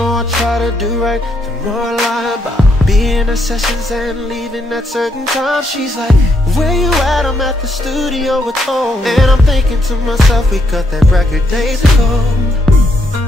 more I try to do right, the more I lie about Being at sessions and leaving at certain times. She's like, where you at? I'm at the studio with home And I'm thinking to myself, we cut that record days ago.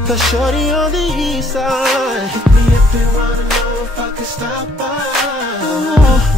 Cause shorty on the east side Hit me if you wanna know if I could stop by.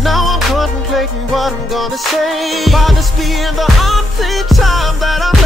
Now I'm contemplating what I'm gonna say. By this being the only time that I'm